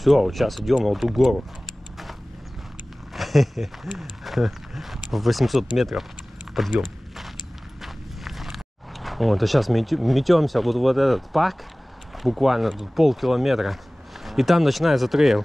Все, вот сейчас идем на эту гору. 800 метров подъем. Вот, а сейчас метемся вот в вот этот парк, буквально тут полкилометра, и там начинается трейл.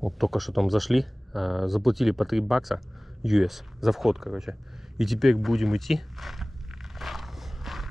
Вот только что там зашли, а, заплатили по 3 бакса US за вход, короче. И теперь будем идти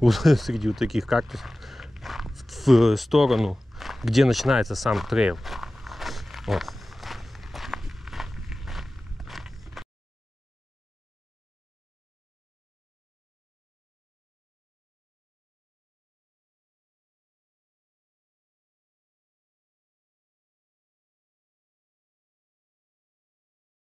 среди вот таких кактусов в сторону, где начинается сам трейл. Вот.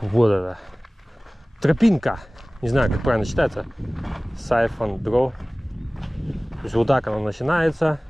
Вот это. Тропинка. Не знаю, как правильно читается. Сайфон Дро. То есть вот так она начинается.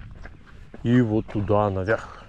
И вот туда наверх.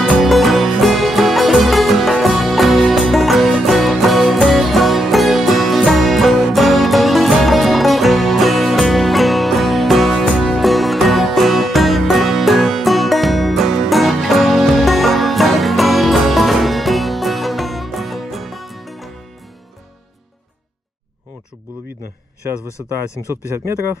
Вот, чтобы было видно. Сейчас высота 750 метров,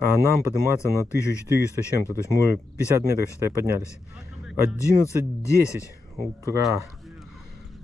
а нам подниматься на 1400 с чем-то. То есть мы 50 метров, считай, поднялись. 11.10 утра.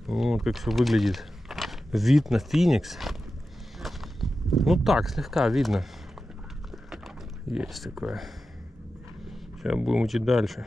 Вот как все выглядит. Вид на Феникс. Ну так, слегка видно. Есть такое. Сейчас будем идти дальше.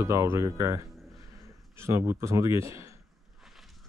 Высота уже какая. Сейчас надо будет посмотреть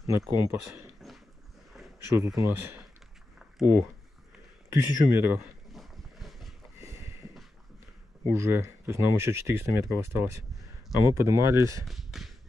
на компас. Что тут у нас? О, тысячу метров. Уже. То есть нам еще 400 метров осталось. А мы поднимались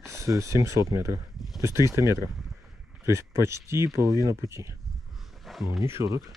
с 700 метров. То есть 300 метров. То есть почти половина пути. Ну ничего так.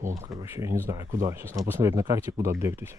Вон, короче, я не знаю, куда. Сейчас надо посмотреть на карте, куда двигаться.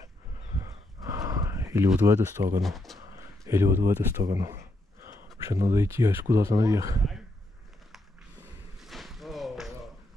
Или вот в эту сторону. Или вот в эту сторону. Что надо идти аж куда-то наверх.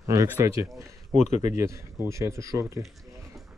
А, кстати, вот как одет. Получается шорты,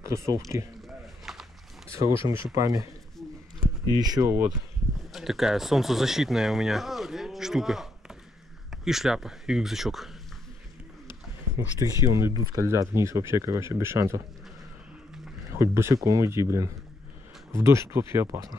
кроссовки с хорошими шипами. И еще вот такая солнцезащитная у меня штука. И шляпа, и рюкзачок. Ну, штрихи он идут, скользят вниз вообще, короче, без шансов. Хоть босиком идти, блин. В дождь вообще опасно.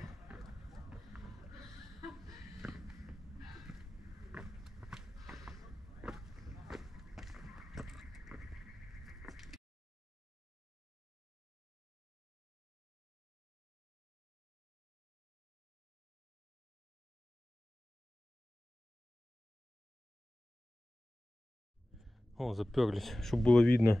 О, заперлись, чтобы было видно.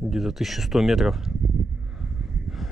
Где-то 1100 метров.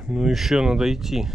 Ну еще надо идти.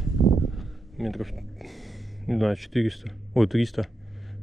Метров, не знаю, 400. Ой, 300.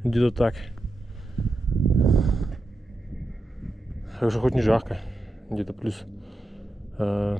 Где-то так. Хорошо, хоть не жарко. Где-то плюс, э,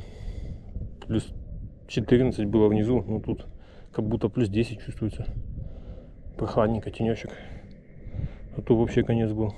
плюс 14 было внизу. Ну тут как будто плюс 10 чувствуется. Прохладненько, тенечек. А то вообще конец был.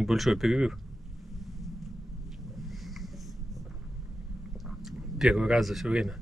Небольшой перерыв. Первый раз за все время.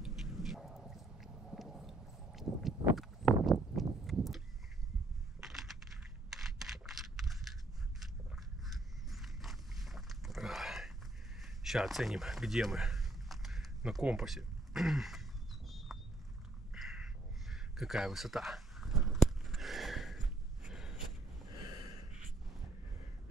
Сейчас оценим, где мы на компасе. Какая высота.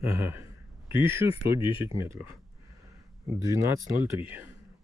Ага. 1110 метров. 12.03.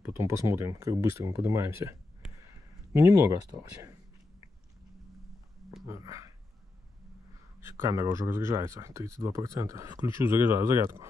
Потом посмотрим, как быстро мы поднимаемся. Ну, немного осталось. Камера уже разряжается. 32%. Включу заряжаю зарядку.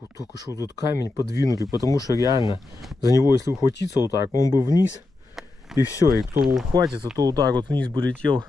Вот только что тут камень подвинули, потому что реально за него, если ухватиться вот так, он бы вниз, и все. И кто ухватится, то вот так вот вниз бы летел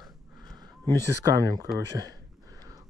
вместе с камнем, короче.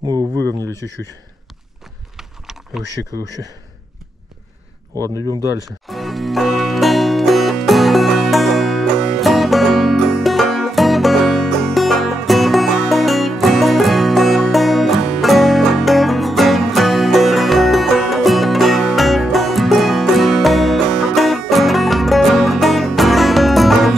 Мы его выровняли чуть-чуть. Вообще, короче. Ладно, идем дальше.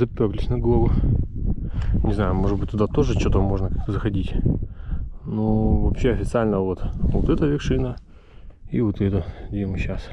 Заперлись на гору. Не знаю, может быть туда тоже что-то можно заходить. Ну, вообще официально вот, вот эта вершина и вот это, где мы сейчас.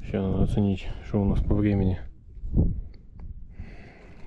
Сейчас надо оценить, что у нас по времени.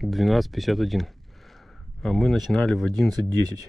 12.51. А мы начинали в 11.10.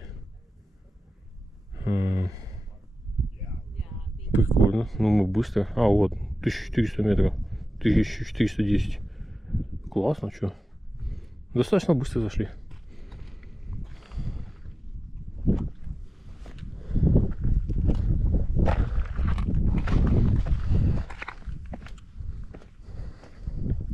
М, Прикольно. Ну, мы быстро. А, вот, 1400 метров. 1410. Классно, что? Достаточно быстро зашли.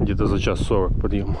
Где-то за час сорок подъем.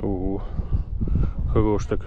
Ого. Хорош так.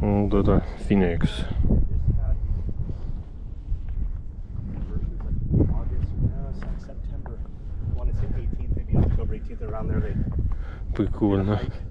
Вот это. August, say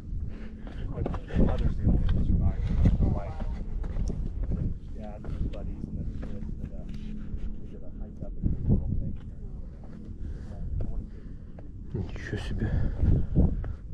Ничего себе.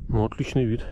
Ну, отличный вид.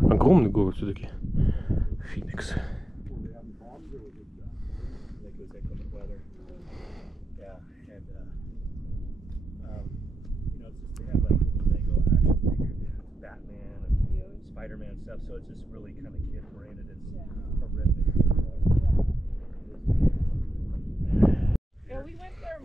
Огромный город все-таки. Феникс.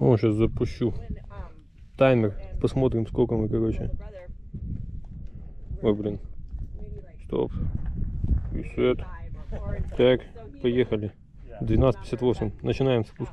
О, сейчас запущу таймер. Посмотрим, сколько мы, короче. Ой, блин. Стоп. And Так, поехали. 12.58. Начинаем спуск.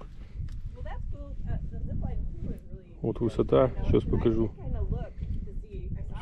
Вот высота. Сейчас покажу.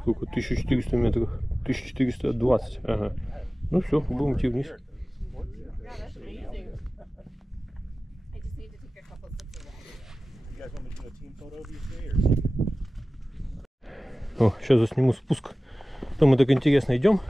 Сколько? 1400 метров. 1420. Ага. Ну все, будем идти вниз. О, сейчас засниму спуск. То мы так интересно идем.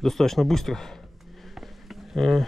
Достаточно быстро. Э,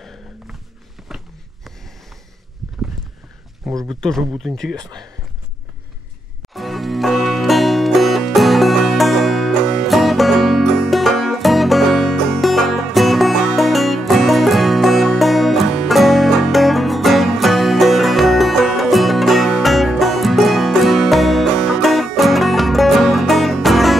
Может быть, тоже будет интересно.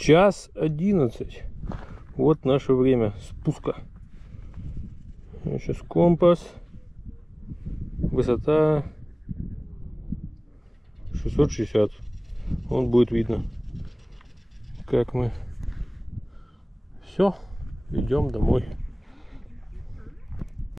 Час одиннадцать. Вот наше время спуска. Сейчас компас. Высота 660. Он будет видно, как мы. Все, идем домой.